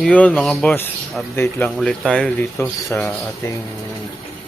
Yun mga boss, update lang ulit tayo dito sa ating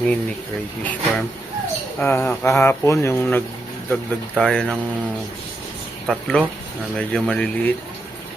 mini crayfish farm. Ah, kahapon yung nagdagdag tayo ng tatlo na medyo maliliit.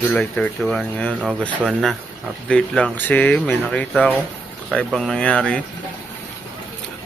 July 31 ngayon, August 1 na. Update lang kasi may nakita ako kakaibang nangyari.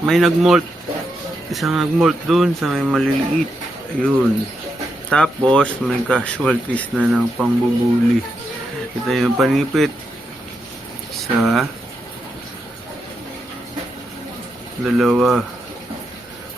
May nagmolt. Isang nagmolt dun sa may maliliit. Yun. Tapos may casualties na ng pangbubuli. Ito yung panipit sa dalawa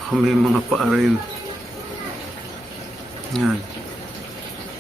kami mga paarin. Yan.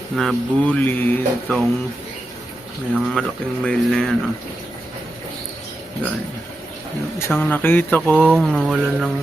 Nabuli itong yung malaking male na yan. Oh. Yan. Yung isang nakita ko nawala ng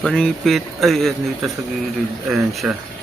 panipit. Ay, dito sa gilid. Ayan siya.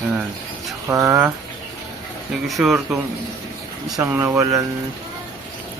Yan. Tsaka, hindi ko sure kung isang nawalan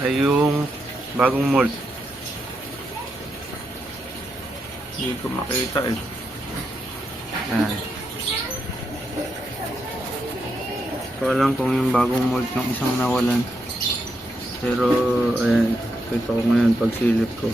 ay yung bagong mold. Hindi ko makita eh. Yan. Ito alam kung yung bagong mold ng isang nawalan. Pero, ayan, kita ko ngayon pag silip ko.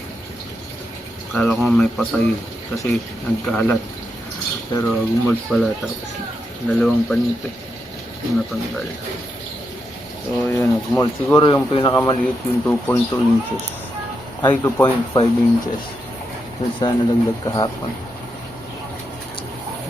Akala ko may patay kasi nagkalat. Pero gumold pala tapos dalawang yung natanggal. So yun, nagmold. Siguro yung pinakamaliit yung 2.2 inches. Ay, 2.5 inches. Yun sa nalaglag kahapon.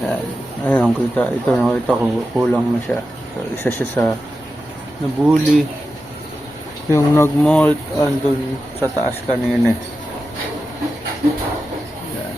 Yan. Ayun, kita. Ito, nakita ko, kulang na siya. So, isa siya sa nabuli. Yung nagmold andun sa taas kanina. eh. Yan.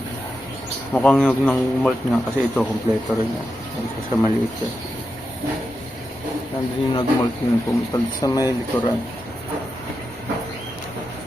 Mukhang yung ng malt nga kasi ito kompleto rin yan. Isa sa maliit yan. Nandun yung nag-malt yun pumunta sa may likuran.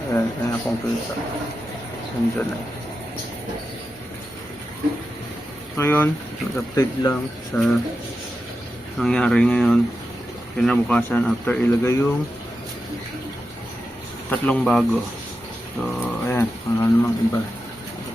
Ayan, ayan akong kita. Nandyan na. Ngayon, nag-update lang sa nangyari ngayon. Kinabukasan after ilagay yung tatlong bago. So, ayan, wala namang iba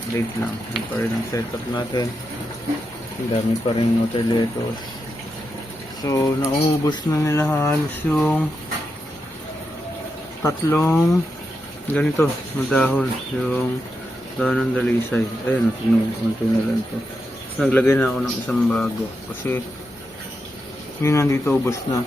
update lang. Pa rin ang setup natin. Dami pa rin water lettuce. So, naubos na nila halos yung tatlong ganito na dahon. Yung dahon ng dalisay. Ayun, sinuunti na lang to. Naglagay na ako ng isang bago. Kasi, yun nandito ubos na.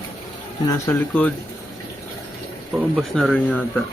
Yung nasa likod, paubos na rin yata.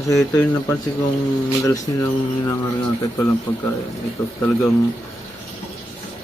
Kasi ito yung napansin kong madalas nilang ninangarga kahit walang pagkain. Ito talagang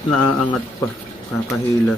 naaangat pa, kakahila.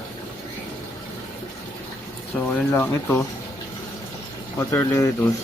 So, ayun lang. Ito, water lettuce.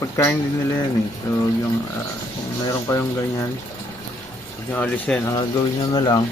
Pagkain din nila yan eh. So, yung, ah, kung mayroon kayong ganyan, huwag nyo alisin. Ang gagawin nyo na lang,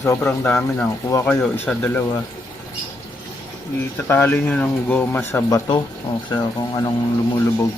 sobrang dami na. Kuha kayo, isa, dalawa itatali nyo ng goma sa bato o sa kung anong lumulubog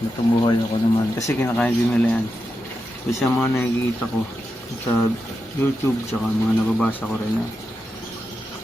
natubuhay ako naman kasi kinakain din nila yan kasi ang mga nakikita ko sa youtube tsaka mga nababasa ko rin. Na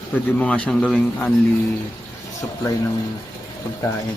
pwede mo nga siyang gawing only supply ng pagkain.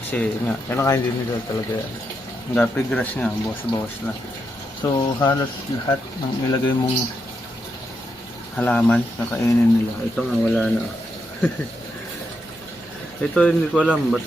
Kasi nga kinakain din nila talaga yan. Gapi grass nga bawas-bawas na. So halos lahat ng ilagay mong halaman kakainin nila. Ito nga wala na. Ito hindi ko alam ba't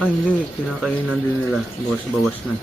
ay hindi kinakainan din nila bawas bawas na.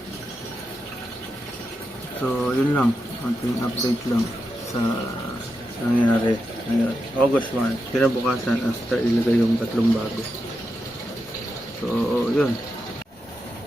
So yun lang ating update lang sa nangyari. Ngayon August 1 kinabukasan after ilagay yung tatlong bago. So yun.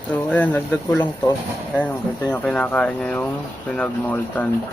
So ayan nagdag ko lang to. Ayan kita yung kinakain niya yung pinagmoltan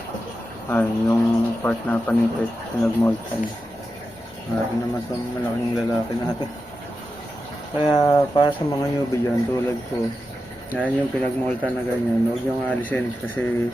ay yung part na panipit pinagmoltan Marami naman sa malaking lalaki natin. Kaya para sa mga newbie dyan, tulad ko, yan yung pinagmulta na ganyan, huwag yung alisin kasi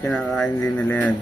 kinakain din nila yan.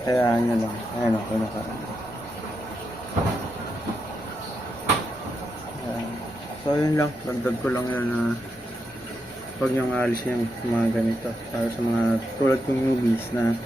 Kaya nyo lang. Ayan o, kinakain. So yun lang, dagdag ko lang yun na huwag nyo alisin yung mga ganito. Para sa mga tulad kong newbies na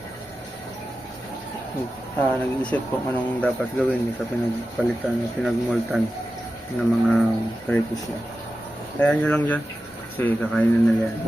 ah, nag-iisip kung anong dapat gawin sa pinagpalitan, pinagmultan ng mga crayfish niya. Kaya nyo lang dyan kasi kakainin nila yan.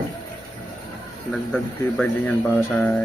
Dagdag tibay din yan para sa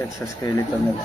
exoskeleton nila.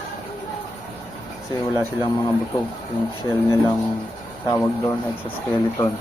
Kasi wala silang mga buto. Yung shell nilang tawag doon, exoskeleton.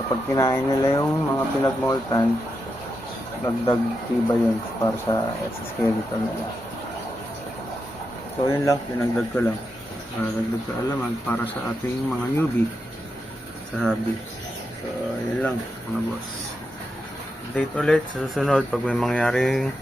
Kapag kinain nila yung mga pinagmoltan, dagdag tibay yun para sa exoskeleton nila. So yun lang, pinagdag ko lang. Uh, dagdag ko alaman para sa ating mga newbie sa hobby. So yun lang mga boss. Update ulit sa susunod pag may mangyaring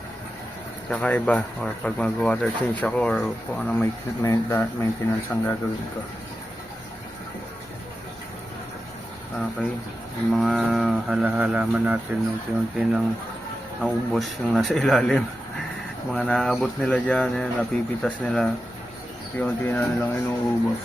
kakaiba or pag mag water change ako or kung anong maintenance ang gagawin ko. Okay, yung mga halahalaman natin nung unti nang naubos yung nasa ilalim. mga naabot nila dyan, yan, napipitas nila. Unti na nilang inuubos.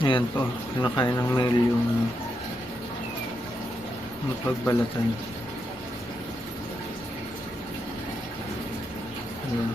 Ayan po, kinakain ng mail yung mapagbalatan. Ayan.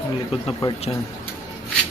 Ang likod na part yan.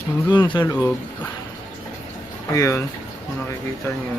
Dun sa loob, ayun, kung nakikita nyo,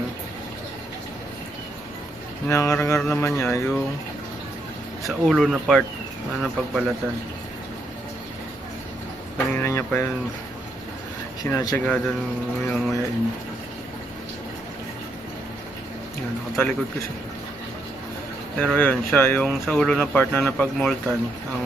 nangarngar naman niya yung sa ulo na part na napagbalatan. Kanina niya pa yun sinatsaga doon ngayon. Yan, nakatalikod kasi. Pero yun, siya, yung sa ulo na part na napagmoltan, ang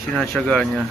sinatsaga niya.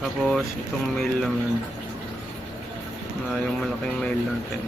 Tapos, itong mail lang yun. Na yung malaking mail natin.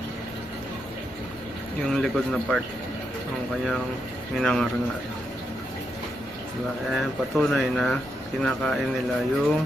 Yung likod na part, ang kanyang minangar-ngar. Diba? Eh, patunay na kinakain nila yung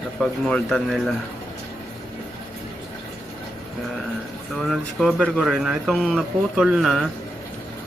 napagmoltan nila. Yan. So, na-discover ko rin na itong naputol na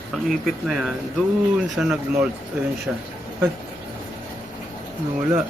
pang-ipit na yan, doon siya nag-molt. Ayan siya. Ay! Nawala.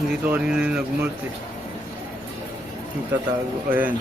Dito kanina yung nag-molt eh. Nagtatago. Ayan.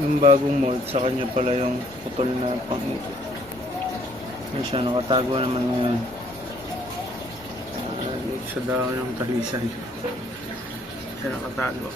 Yung bagong mold, sa kanya pala yung putol na pang-ipit. Ayan siya, nakatago naman ngayon. Sa dahon ng talisan. Siya nakatago.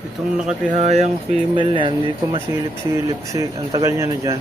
Itong nakatihayang female na yan, hindi ko masilip-silip kasi ang tagal niya na dyan.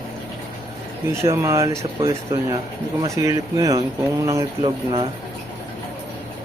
Hindi siya maalis sa pwesto niya. Hindi ko masilip ngayon kung nangitlog na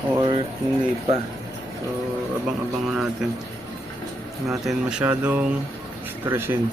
or hindi pa. So, abang-abangan natin. Natin masyadong stressin.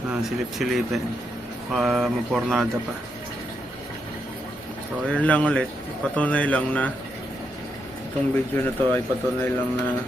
Na silip-silipin. Baka mapornada pa. So, yun lang ulit. Patunay lang na itong video na to ay patunay lang na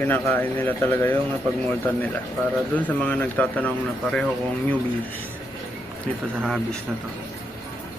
kinakain nila talaga yung napagmultan nila para dun sa mga nagtatanong na pareho kong newbies dito sa habis na to.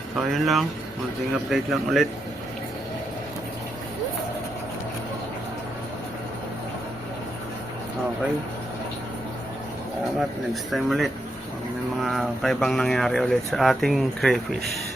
So yun lang. Munting update lang ulit. Okay. Salamat. Next time ulit. May mga kaibang nangyari ulit sa ating crayfish